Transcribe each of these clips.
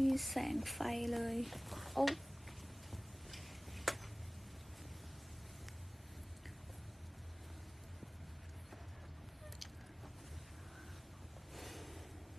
มีแสงไฟเลย โอ้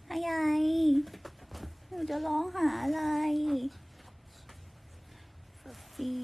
อะไรหนูจะร้องหาอะไรฟฟฟี่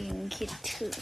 ิงคิดถึง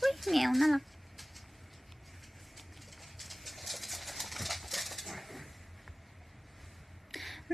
อุ้ยแมวน่ารัก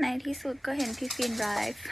ในที่สุดก็เห็นพี่ฟินไลฟ์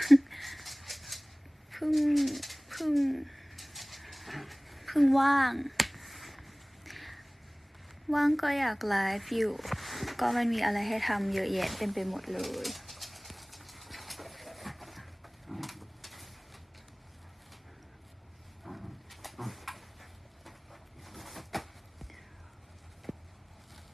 เพิ่งเพิ่งเพิ่งว่าง ว่างก็อยากไลฟ์อยู่ ก็มันมีอะไรให้ทำเยอะแยะเต็มไปหมดเลย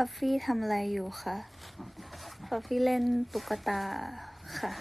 ฟัฟฟี่ทำอะไรอยู่คะฟัฟฟี่เล่นตุ๊กตาค่ะ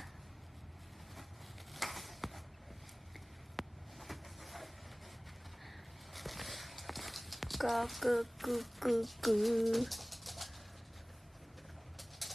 ก็กึกกึกกึกกึ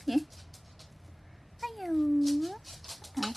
เนี่ยอายุเอา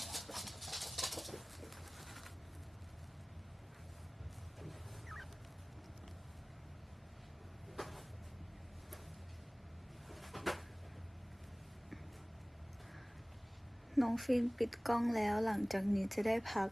น้องฟินปิดกล้องแล้วหลังจากนี้จะได้พัก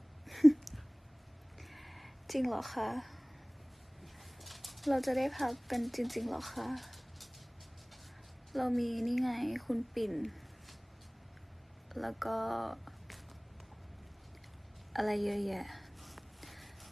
จริงเหรอคะ เราจะได้พักกันจริง ๆ เหรอคะ เรามีนี่ไงคุณปิ่น แล้วก็ อะไรเยอะแยะ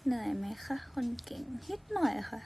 เหนื่อยไหมคะ คนเก่งนิดหน่อยค่ะ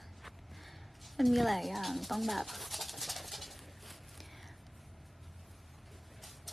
มันมีหลายอย่างต้องแบบ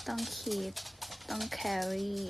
ต้องคิด ต้องแครี่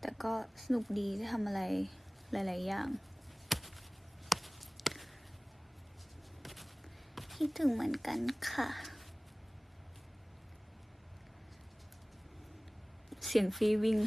แต่ก็สนุกดีได้ทำอะไรหลาย ๆ อย่าง คิดถึงเหมือนกันค่ะ เสียงฟีวิ่ง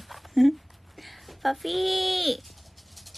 ป๊าฟี่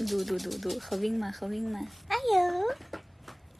ดูดูดูดูเขาวิ่งมาเขาวิ่งมาฮัลโหล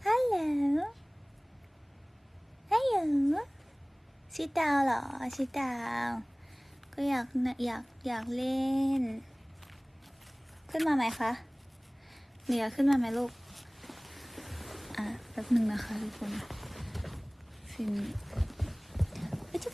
ฮัลโหลฮัลโหล ชิดาวเหรอชิดาว ก็อยากอยากอยากเล่น ขึ้นมาไหมคะเนียขึ้นมาไหมลูก อะแป๊บหนึ่งนะคะทุกคนฟินเอ้ยจุ๊บ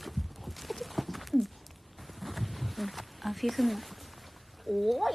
เอ้ยจุ๊บอืมอืมอะพี่ขึ้นมาโอ้ย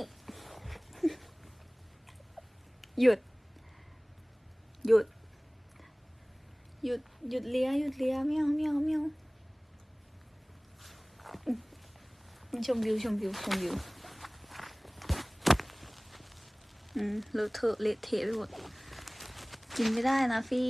หยุด หยุด หยุด หยุดเลี้ยหยุดเลี้ยไม่เอาไม่เอาไม่เอาอืม ชมวิวชมวิวชมวิว อืมเลอะเทอะเละเทะไปหมด กินไม่ได้นะฟี่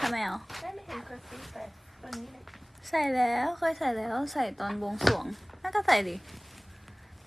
ทำไมอะได้ไม่เห็นกระซิบแต่ตอนนี้เลยใส่แล้วเคยใส่แล้วใส่ตอนบวงสรวง น่าก็ใส่ดิ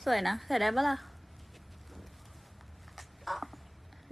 สวยนะ ใส่ได้ปะล่ะ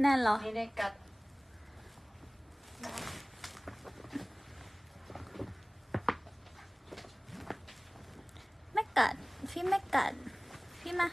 แน่นเหรอไม่ได้กัด ไม่ กัด พี่ไม่กัด พี่มา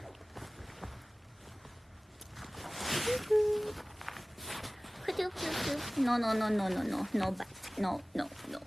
คือจุ๊บจุ๊บจุ๊บ no no no no no no no but no no no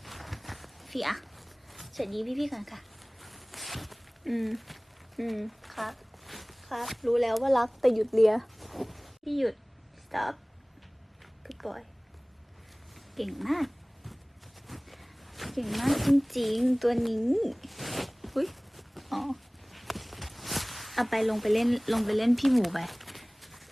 พี่อะสวัสดีพี่พี่กันค่ะ อืม อืม ครับ ครับ รู้แล้วว่ารักแต่หยุดเลีย พี่หยุด stop good boy เก่งมาก เก่งมากจริงๆ ตัวนี้อุ้ย เอาไปลงไปเล่นลงไปเล่นพี่หมูไป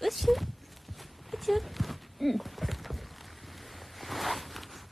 อึ๊ดชึบอึ๊ดชึบอืม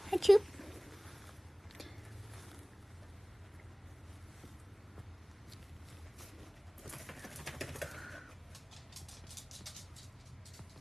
ให้ชึบ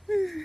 อืม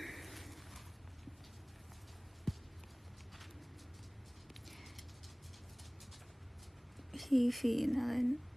พี่ฟินอะไรน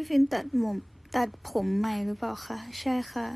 พี่ฟินตัดผมตัดผมใหม่หรือเปล่าคะ ใช่ค่ะ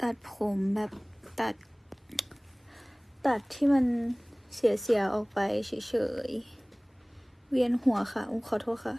ตัดผมแบบตัด ตัดที่มันเสียเสียๆออกไปเฉยๆ เวียนหัวค่ะอุ้มขอโทษค่ะ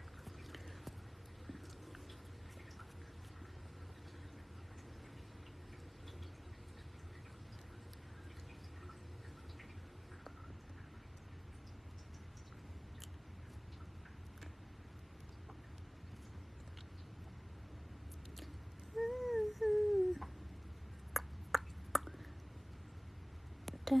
แค่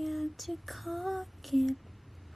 อยากจะขอเก็บ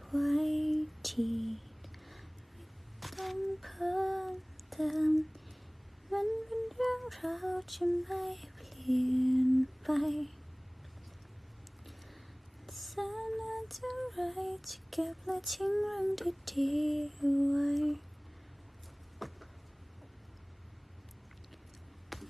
ไว้ที่ต้องเพิ่มเติมมันเป็นเรื่องราวจะไม่เปลี่ยนไปแสนนานเท่าไรจะเก็บและทิ้งเรื่องดีๆเอาไว้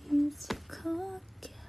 อยากจะขอเก็บ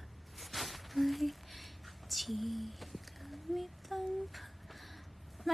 ไว้ที่ก็ไม่ต้องเพิ่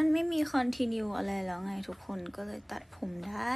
ม มันไม่มีคอนติเนียอะไรแล้วไงทุกคนก็เลยตัดผมได้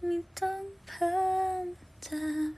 ไม่ต้องเพิ่มเติม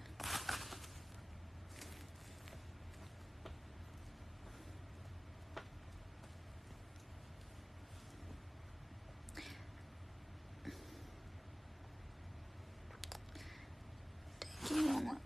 กี่โมงอะ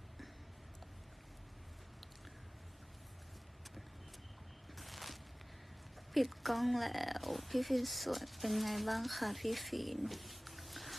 ปิดกล้องแล้ว พี่ฟินสวยเป็นไงบ้างคะพี่ฟิน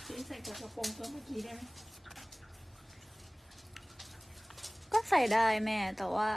สีใส่กับกระโปรงตัวเมื่อกี้ได้ไหมก็ใส่ได้แม่แต่ว่า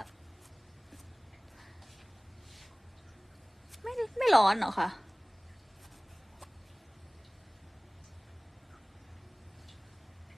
ไม่ไม่ร้อนเหรอคะ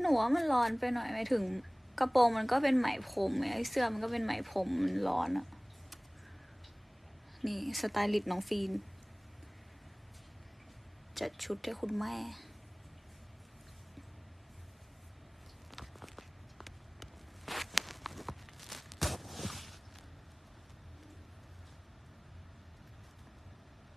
หนูว่ามันร้อนไปหน่อยหมายถึง กระโปรงมันก็เป็นไหมพรมไงไอ้เสื้อมันก็เป็นไหมพรมมันร้อนอะ นี่สไตลิสต์น้องฟีน จัดชุดให้คุณแม่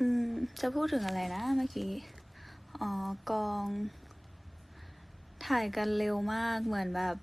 อืม จะพูดถึงอะไรนะเมื่อกี้ อ๋อกอง ถ่ายกันเร็วมากเหมือนแบบ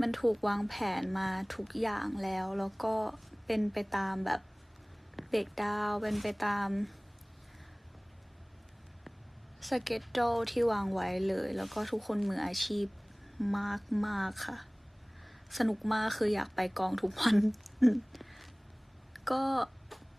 มันถูกวางแผนมาทุกอย่างแล้ว แล้วก็เป็นไปตามแบบเบรกดาวเป็นไปตามสเก็ตโจที่วางไว้เลย แล้วก็ทุกคนมืออาชีพมากมากค่ะ สนุกมากคืออยากไปกองทุกวัน ก็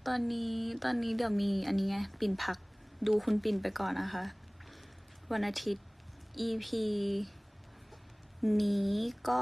ตอนนี้ตอนนี้เดี๋ยวมีอันนี้ไงปิ่นพักดูคุณปิ่นไปก่อนนะคะ วันอาทิตย์ EP นี้ก็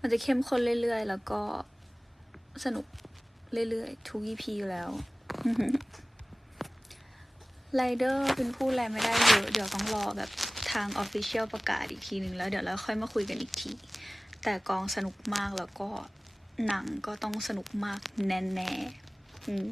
มันจะเข้มข้นเรื่อยๆ แล้วก็สนุกเรื่อยๆ ทุก EP อยู่แล้วไรเดอร์เป็นพูดอะไรไม่ได้เยอะเดี๋ยวต้องรอแบบทางออฟฟิเชียลประกาศอีกทีหนึ่งแล้วเดี๋ยวเราค่อยมาคุยกันอีกที แต่กองสนุกมากแล้วก็หนังก็ต้องสนุกมากแน่ๆอืม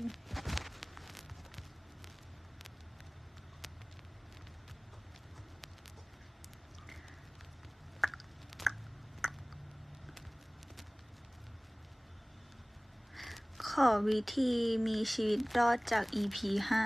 ขอวิธีมีชีวิตรอดจาก EP ห้า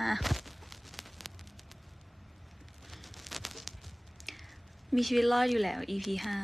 มีชีวิตรอดอยู่แล้ว EP ห้า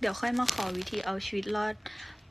เดี๋ยวค่อยมาขอวิธีเอาชีวิตรอด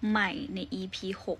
ใหม่ใน EP หก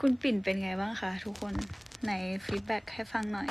คุณปิ่นเป็นไงบ้างคะทุกคน ไหนฟีดแบ็กให้ฟังหน่อย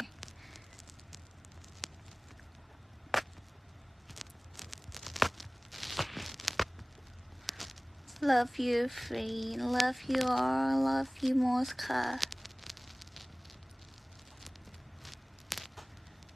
Love you friend love you all love you most ค่ะ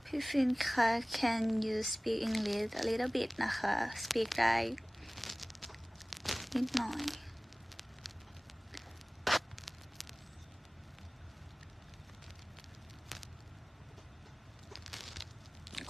พี่ฟินคะ can you speak English a little bit นะคะ speak ได้ นิดหน่อย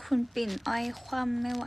คุณปิ่นอ้อยคว่ำไม่ไหว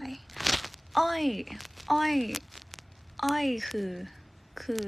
อ้อย อ้อย อ้อยคือ คือ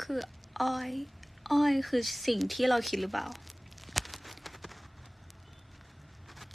คืออ้อย อ้อยคือสิ่งที่เราคิดหรือเปล่า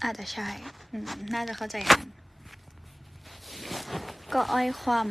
อาจจะใช่ น่าจะเข้าใจกัน ก็อ้อยความ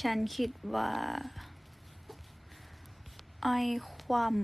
ฉันคิดว่าอ้อยความ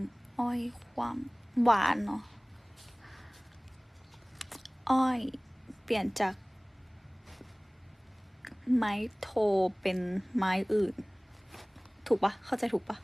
อ้อยความหวานเนาะ อ้อย เปลี่ยนจาก ไม้โทเป็นไม้อื่น ถูกปะเข้าใจถูกปะ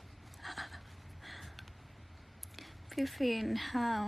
พี่ฟิน how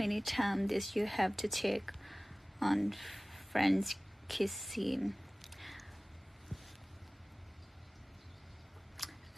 many times did you have to take on French kissing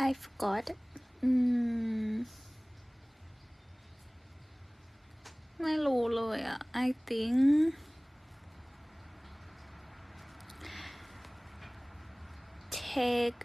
I forgot อื ไม่รู้เลยอะ I think take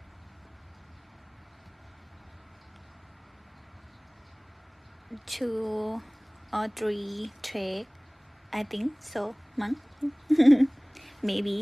two or three take I think so มั้ง maybe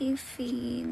พี่ฟิน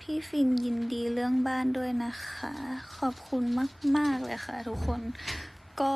พี่ฟินยินดีเรื่องบ้านด้วยนะคะ ขอบคุณมาก ๆ เลยค่ะ ทุกคน ก็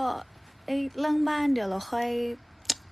เรื่องบ้านเดี๋ยวเราค่อย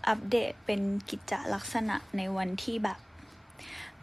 อัปเดตเป็นกิจลักษณะในวันที่แบบ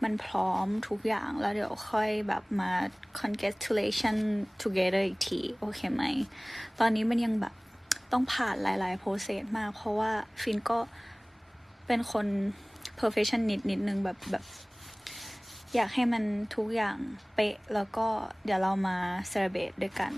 มันพร้อมทุกอย่างแล้วเดี๋ยวค่อยแบบมา congratulation together อีกที โอเคไหม ตอนนี้มันยังแบบต้องผ่านหลายๆ process มาก เพราะว่าฟินก็เป็นคน perfectionist นิดนึงแบบแบบ อยากให้มันทุกอย่างเป๊ะ แล้วก็เดี๋ยวเรามา celebrate ด้วยกัน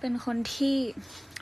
เป็นคนที่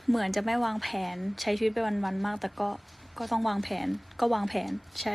เหมือนจะไม่วางแผนใช้ชีวิตไปวันๆมาก แต่ก็ก็ต้องวางแผน ก็วางแผนใช่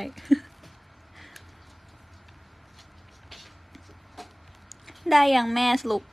ได้ยังแม่สรุป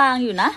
บางอยู่นะ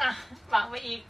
อะวางไปอีก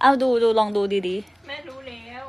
เอาดูดูลองดูดีแม่รู้แล้ว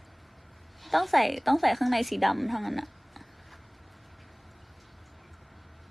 ๆต้องใส่ต้องใส่ข้างในสีดำเท่านั้นอะ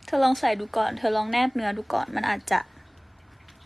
เธอลองใส่ดูก่อน เธอลองแนบเนื้อดูก่อน มันอาจจะ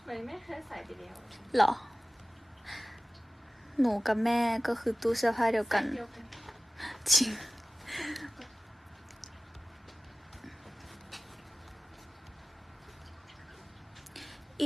ไม่แม่เคยใส่ไปแล้วเหรอ หนูกับแม่ก็คือตู้เสื้อผ้าเดียวกันเดียวกันจริง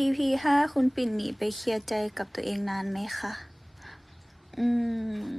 EP ห้าคุณปิ่นหนีไปเคลียร์ใจกับตัวเองนานไหมคะ อืม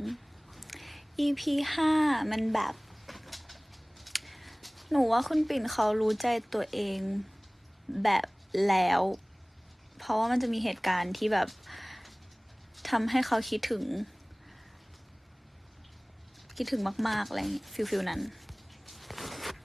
EP ห้ามันแบบ หนูว่าคุณปิ่นเขารู้ใจตัวเองแบบแล้ว เพราะว่ามันจะมีเหตุการณ์ที่แบบทำให้เขาคิดถึง คิดถึงมาก ๆ อะไรอย่างเงี้ยฟิลฟิลนั้น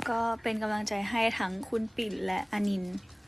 ก็เป็นกำลังใจให้ทั้งคุณปิ่นและอนิน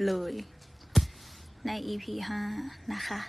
เลย ใน EP 5 นะคะ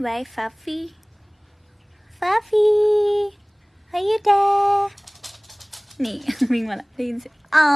ไว้ฟัฟฟี่ฟัฟฟี่ Are you there นี่ วิ่งมาละได้ยินเสียงอ๋อ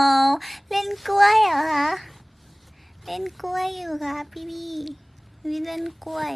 เล่นกล้วยเหรอคะเล่นกล้วยอยู่ค่ะพี่พี่วิเล่นกล้วย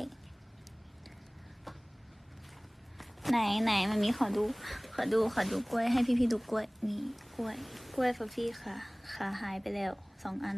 ไหนไหนมันมีขอดู ขอดูขอดูกล้วยให้พี่พี่ดูกล้วยนี่กล้วย กล้วยฟัฟฟี่ค่ะขาหายไปแล้วสองอัน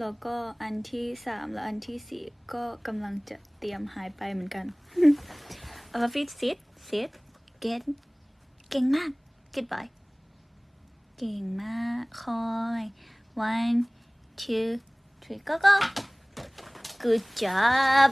แล้วก็อันที่สามและอันที่สี่ก็กำลังจะเตรียมหายไปเหมือนกันฟัฟฟี่ sit sit get เก่งมาก goodbye เก่งมากคอย one two three go go good job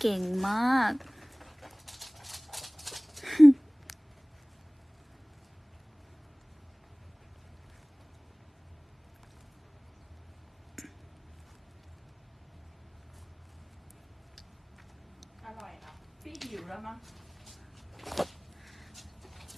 เก่งมาก อร่อยเนาะพี่หิวแล้วมั้ง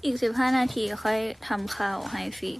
อีกสิบห้านาทีค่อยทำข้าวให้ฟรี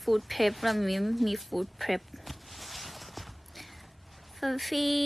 ฟู้ดเพร p เรามีมีฟู้ดเพร p ฟฟี่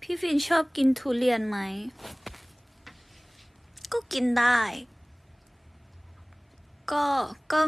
พี่ฟินชอบกินทุเรียนไหม ก็กินได้ ก็ ก็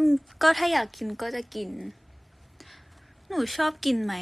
ก็ถ้าอยากกินก็จะกิน หนูชอบกินไหม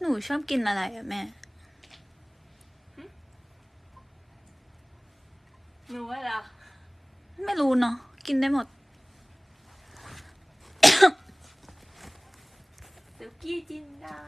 หนูชอบกินอะไรอะแม่ หนูว่าละไม่รู้เนาะกินได้หมดสุกี้จินได้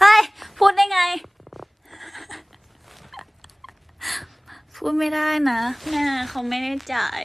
เฮ้ยพูดได้ไง พูดไม่ได้นะแม่เขาไม่ได้จ่าย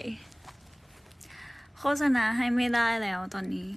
โฆษณาให้ไม่ได้แล้วตอนนี้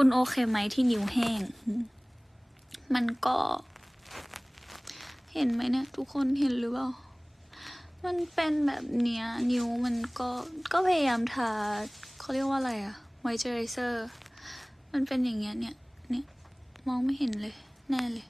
คุณโอเคไหมที่นิ้วแห้ง มันก็ เห็นไหมเนี่ย ทุกคนเห็นหรือเปล่า มันเป็นแบบเนี้ย นิ้วมันก็ ก็พยายามทาเขาเรียกว่าอะไรอะ moisturizer มันเป็นอย่างเงี้ยเนี่ย เนี่ย มองไม่เห็นเลย แน่เลย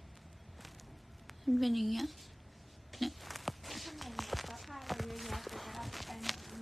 มันเป็นอย่างเงี้ย เนมัน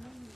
ไม่มี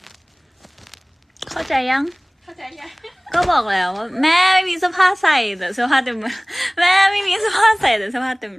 เข้าใจยัง เข้าใจยัง ก็บอกแล้วว่าแม่ไม่มีเสื้อผ้าใส่แต่เสื้อผ้าเต็มแม่ไม่มีเสื้อผ้าใส่แต่เสื้อผ้าเต็ม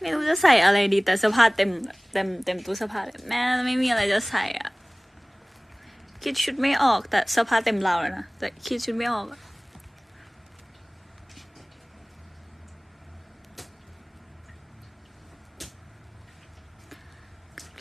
ไม่รู้จะใส่อะไรดี แต่เสื้อผ้าเต็มเต็มเต็มตู้เสื้อผ้าเลยแม่ไม่มีอะไรจะใส่อะคิดชุดไม่ออกแต่เสื้อผ้าเต็มเราแล้วนะแต่คิดชุดไม่ออกอะ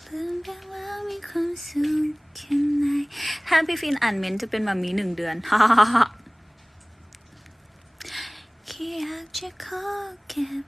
ลืมไปแล้วมี ความสุขแค่ไหนถ้าพี่ฟินอ่านเมนจะเป็นแบบมีหนึ่งเดือนฮ่าแค่อยากจะขอเก็บ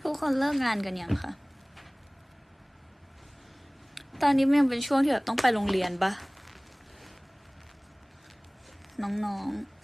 ทุกคนเลิกงานกันยังคะ ตอนนี้มันยังเป็นช่วงที่แบบต้องไปโรงเรียนปะน้องๆ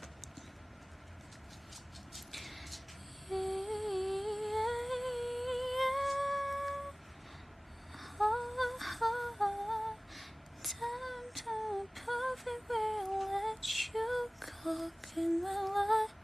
Time to perfect way I let you go in my life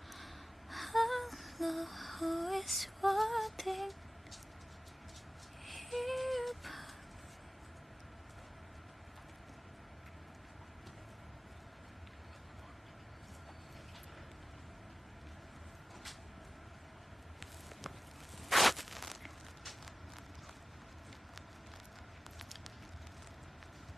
Hello, who is waiting here?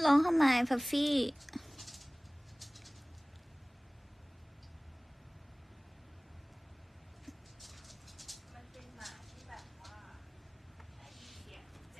ร้องทำไมพัฟฟี่ มันเป็นหมาที่แบบว่าได้ยินเสียงกุญแจไ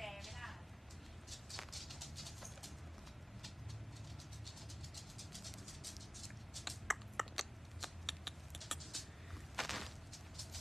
ม่ได้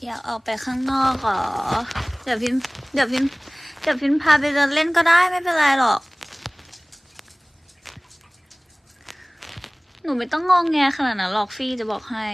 อยากออกไปข้างนอกเหรอ เดี๋ยวพิมเดี๋ยวพิมเดี๋ยวพิมพาไปเดินเล่นก็ได้ไม่เป็นไรหรอก นูไม่ต้องงองแงขนาดนั้นหรอกฟี่จะบอกให้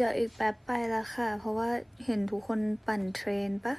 เดี๋ยวอีกแป๊บไปแล้วค่ะ เพราะว่าเห็นทุกคนปั่นเทรนปะ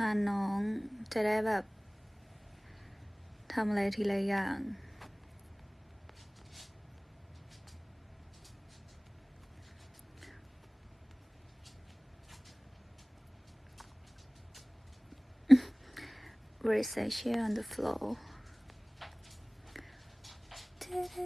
งานน้องจะได้แบบทำอะไรทีละอย่าง Versace on the floor. ไ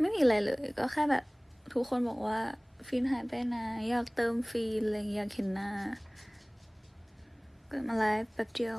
ม่มีอะไรเลย ก็แค่แบบทุกคนบอกว่าฟินหายไปไหนอยากเติมฟินอะไรอยาเงี้ยอยากเห็นหน้าเกิดมาไลฟ์แป๊บเดียว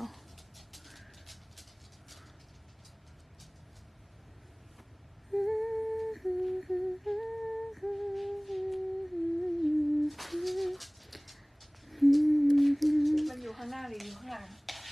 มันอยู่ข้างหน้าหรืออยู่ข้างหลัง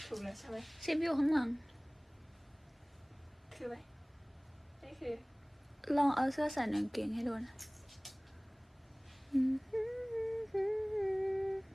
ถูกแล้วใช่ไหมชิปอยู่ข้างหลัง คือไหมนี่คือ ลองเอาเสื้อใส่ในกางเกงให้ดูนะ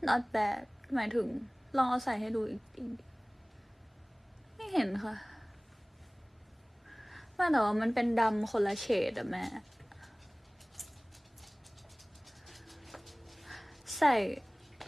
not bad หมายถึง ลองเอาใส่ให้ดูอีกอีกไม่เห็นค่ะไม่แต่ว่ามันเป็นดำคนละเฉดอะแม่ ใส่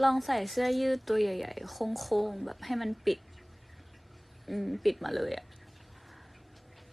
ลองใส่เสื้อยืดตัวใหญ่ ๆ โค้ง ๆ แบบให้มันปิด อืมปิดมาเลยอะ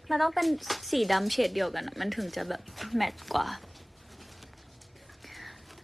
มันต้องเป็นสีดำเฉดเดียวกันอะมันถึงจะแบบแมทกว่า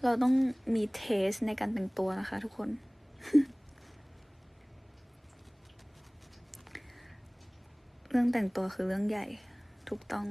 เราต้องมีเทสในการแต่งตัวนะคะทุกคน เรื่องแต่งตัวคือเรื่องใหญ่ ถูกต้อง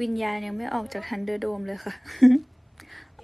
วิญญาณยังไม่ออกจากทันเดอร์โดมเลยค่ะ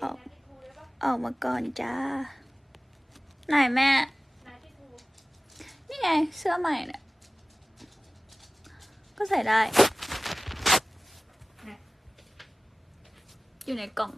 ออกออกมาก่อนจ้า ไหนแม่ นี่ไงเสื้อใหม่เนี่ย ก็ใส่ได้ อยู่ในกล่อง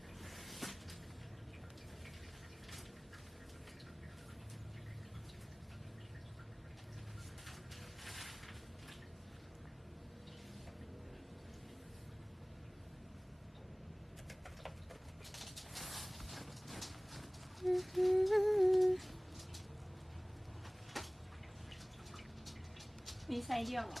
มีไซส์เดียวเหรอ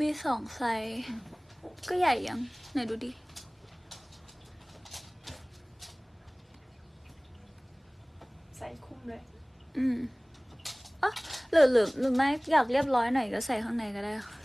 มีสองไซส์ก็ใหญ่ยังไหนดูดิ ไซส์คุ้มเลย อืมอะหรือหรือหรือไม่อยากเรียบร้อยหน่อยก็ใส่ข้างในก็ได้ค่ะ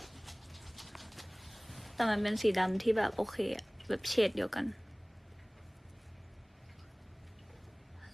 แต่มันเป็นสีดำที่แบบโอเคอะแบบเฉดเดียวกัน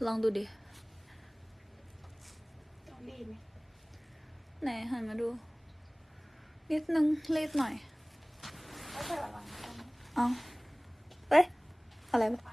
ลองดูดิ ต้องรีบไหม ไหนหันมาดู นิดนึงรีดหน่อยไม่ใช่หรอวะเอาเอ้ย อะไรวะ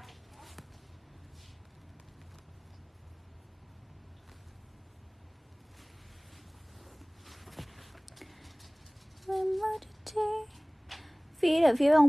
ฟีเดี๋ยวพี่ลง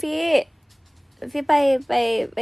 พี่พี่ไปไปไป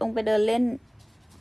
ลงไปเดินเล่น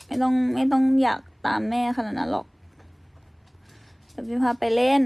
ไม่ต้องไม่ต้องอยากตามแม่ขนาดนั้นหรอก พี่พาไปเล่น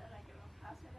อะไรเกี่ยวกับรองเท้าใช่ไหม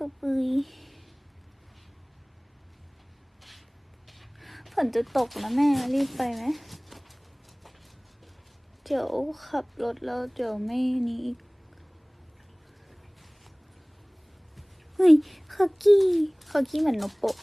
ปุบปุยฝนจะตกแล้วแม่ รีบไปไหม เดี๋ยวขับรถแล้วเดี๋ยวไม่นี้อีก เฮ้ยคอกี้คอกี้เหมือนนกโปะ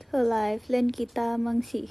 เธอไลฟ์เล่นกีตาร์มั่งสิ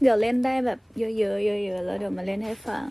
เดี๋ยวเล่นได้แบบเยอะๆเยอะๆแล้วเดี๋ยวมาเล่นให้ฟัง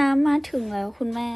น้ำมาถึงแล้วคุณแม่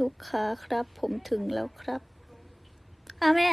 ลูกค้าครับผมถึงแล้วครับอะแม่อ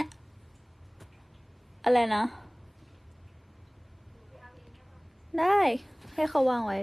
อะไรนะ ได้ ให้เขาวางไว้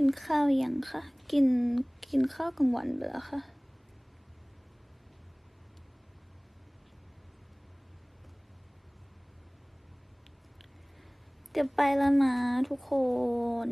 กินข้าวยังคะกินกินข้าวกลางวันไปแล้วค่ะเดี๋ยวไปแล้วนะทุกคน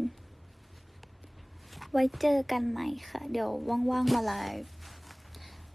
ไว้เจอกันใหม่ค่ะ เดี๋ยวว่างๆมาไลฟ์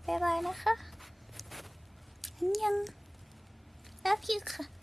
บ๊ายบายนะคะยังรักพี่ค่ะ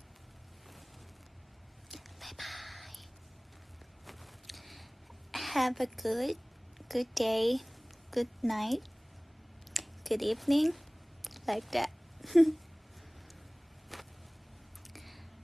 Have a good good day good night good evening like that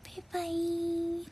bye bye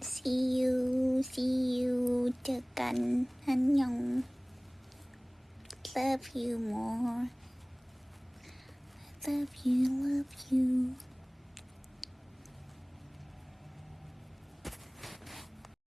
see you see you เจอกันอันยอง love you more love you love you